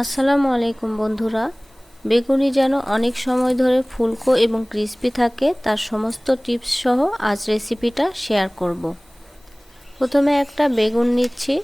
আসসালামু আলাইকুম বন্ধুরা। বেগুনি যেন অনেক সময় ধরে ফুলকো এবং ক্রিস্পি থাকে, তার সমস্ত টিপস সহ আজ রেসিপিটা শেয়ার করব। প্রথমে একটা বেগুন নিচ্ছি,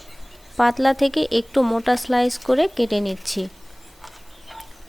পাতলা থেকে একটু মোটা স্লাইস করে কেটে নিচ্ছি।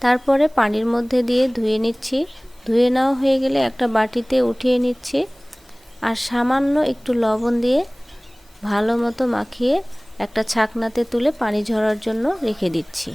তারপরে পানির মধ্যে দিয়ে ধুয়ে নিচ্ছি। ধুয়ে নেওয়া হয়ে গেলে একটা বাটিতে উঠিয়ে নিচ্ছি আর সামান্য একটু লবণ দিয়ে ভালো মতো মাখিয়ে একটা ছাকনাতে তুলে পানি ঝরার জন্য রেখে দিচ্ছি।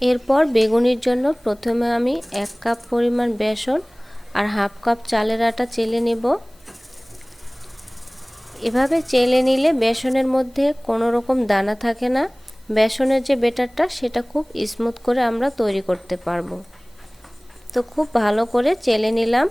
এরপর বেগুনির জন্য প্রথমে আমি এক কাপ পরিমাণ বেসন আর হাফ কাপ চালের আটা চেলে নেব। এভাবে চেলে নিলে বেসনের মধ্যে কোনো রকম দানা থাকে না। বেসনের যে বেটারটা সেটা খুব স্মুথ করে আমরা তৈরি করতে পারব। তো খুব ভালো করে চেলে নিলাম।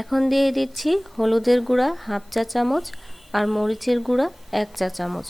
এখন দিয়ে দিচ্ছি হলুদের গুঁড়া, হাফ চা চামচ আর মরিচের গুঁড়া, এক চা চামচ।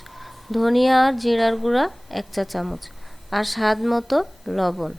ধনিয়া আর জিরার গুঁড়া, এক চা চামচ। আর স্বাদ মতো লবণ।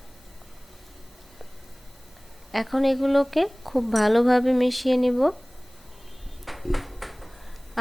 এখন এগুলোকে খুব ভালোভাবে মিশিয়ে নিব।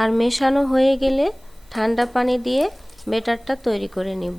আর মেশানো হয়ে গেলে ঠান্ডা পানি দিয়ে বেটারটা তৈরি করে নিব।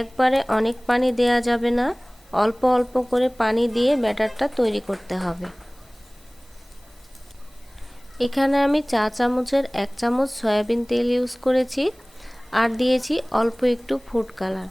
একবারে অনেক পানি দেয়া যাবে না, অল্প অল্প করে পানি দিয়ে ব্যাটারটা তৈরি করতে হবে। এখানে আমি চা চামচের এক চামচ সয়াবিন তেল ইউজ করেছি, আর দিয়েছি অল্প একটু ফুড কালার।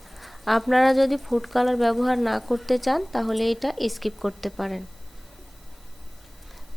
আপনারা যদি ফুড কালার ব্যবহার না করতে চান, তাহলে এটা স্কিপ করতে পারেন।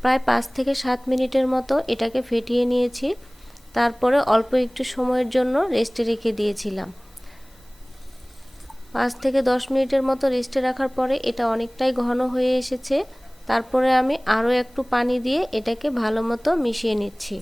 প্রায় পাঁচ থেকে সাত মিনিটের মতো এটাকে ফেটিয়ে নিয়েছি। তারপরে অল্প একটু সময়ের জন্য রেস্টে রেখে দিয়েছিলাম। পাঁচ থেকে দশ মিনিটের মতো রেস্টে রাখার পরে এটা অনেকটাই ঘন হয়ে এসেছে। তারপরে আমি আরও একটু পানি দিয়ে এটাকে ভালো মতো মিশিয়ে নিচ্ছি।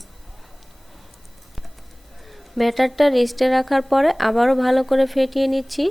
ব্যাটারটা রেস্টে রাখার পরে আবারও ভালো করে ফেটিয়ে নিচ্ছি।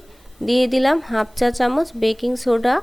দিয়ে দিলাম হাফ চা চামচ বেকিং সোডা।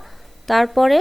তারপরে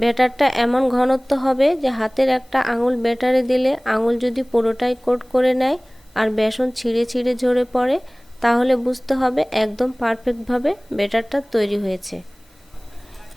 ব্যাটারটা এমন ঘনত্ব হবে যে হাতের একটা আঙুল ব্যাটারে দিলে আঙুল যদি পুরোটাই কোট করে নেয় আর বেসন ছিঁড়ে ছিঁড়ে ঝরে পড়ে, তাহলে বুঝতে হবে একদম পারফেক্টভাবে ব্যাটারটা তৈরি হয়েছে।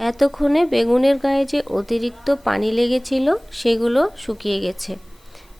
এতক্ষণে বেগুনের গায়ে যে অতিরিক্ত পানি লেগেছিল, সেগুলো শুকিয়ে গেছে।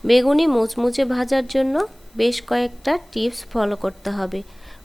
বেগুনি মুচমুচে ভাজার জন্য বেশ কয়েকটা টিপস ফলো করতে হবে।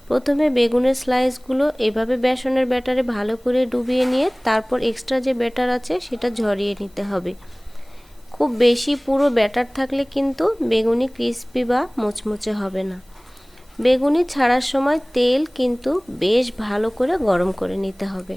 প্রথমে বেগুনের স্লাইসগুলো এভাবে বেসনের ব্যাটারে ভালো করে ডুবিয়ে নিয়ে তারপর এক্সট্রা যে ব্যাটার আছে সেটা ঝরিয়ে নিতে হবে। খুব বেশি পুরো ব্যাটার থাকলে কিন্তু বেগুনি ক্রিস্পি বা মুচমুচে হবে না। বেগুনি ছাড়ার সময় তেল কিন্তু বেশ ভালো করে গরম করে নিতে হবে।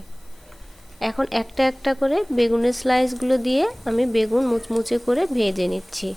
এখন একটা একটা করে বেগুনের স্লাইসগুলো দিয়ে আমি বেগুন মুচমুচে করে ভেজে নিচ্ছি।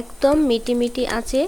একদম মিটি মিটি আছে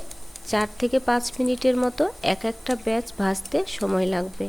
চার থেকে পাঁচ মিনিটের মতো এক একটা ব্যাচ ভাজতে সময় লাগবে।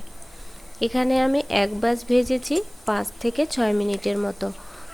এখানে আমি এক ব্যাচ ভেজেছি পাঁচ থেকে ছয় মিনিটের মতো।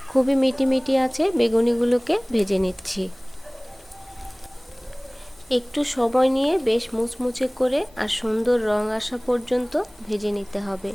খুবই মিটি মিটি আছে, বেগুনিগুলোকে ভেজে নিচ্ছি। একটু সময় নিয়ে বেশ মুচমুচে করে আর সুন্দর রং আসা পর্যন্ত ভেজে নিতে হবে।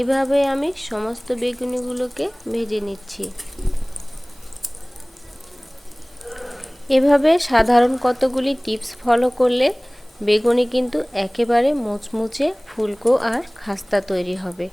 এভাবে আমি সমস্ত বেগুনিগুলোকে ভেজে নিচ্ছি। এভাবে সাধারণ কতগুলি টিপস ফলো করলে বেগুনি কিন্তু একেবারে মুচমুচে ফুলকো আর খাস্তা তৈরি হবে।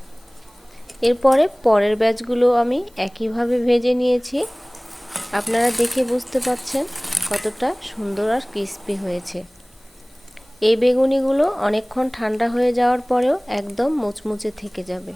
এরপরে পরের ব্যাচগুলো আমি একইভাবে ভেজে নিয়েছি। আপনারা দেখে বুঝতে পাচ্ছেন কতটা সুন্দর আর ক্রিস্পি হয়েছে। এই বেগুনিগুলো অনেকক্ষণ ঠান্ডা হয়ে যাওয়ার পরেও একদম মুচমুচে থেকে যাবে।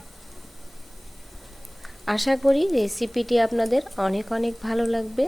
আশা করি রেসিপিটি আপনাদের অনেক অনেক ভালো লাগবে।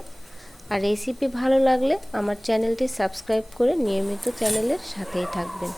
আর রেসিপি ভালো লাগলে আমার চ্যানেলটি সাবস্ক্রাইব করে নিয়মিত চ্যানেলের সাথেই থাকবেন।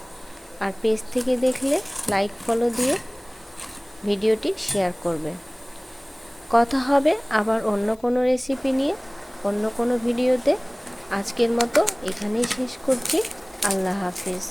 আর পেজ থেকে দেখলে লাইক ফলো দিয়ে ভিডিওটি শেয়ার করবেন। কথা হবে আবার অন্য কোনো রেসিপি নিয়ে, অন্য কোনো ভিডিওতে। আজকের মতো এখানেই শেষ করছি। আল্লাহ হাফিজ।